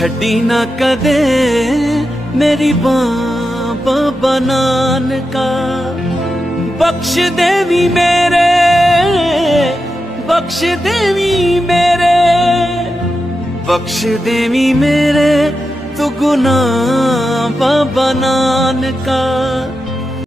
ਛੱਡੀ ਨਾ ਕਦੇ ਮੇਰੀ ਬਾਬਾ ਬਨਾਨ ਕਾ ਬਖਸ਼ ਦੇਵੀ ਮੇਰੇ ਬਖਸ਼ ਦੇਵੀ ਮੇਰੇ ਬਖਸ਼ ਦੇਵੀ ਮੇਰੇ ਤੂੰ ਗੁਨਾਹ ਬਾਬਾ ਨਾਨਕਾ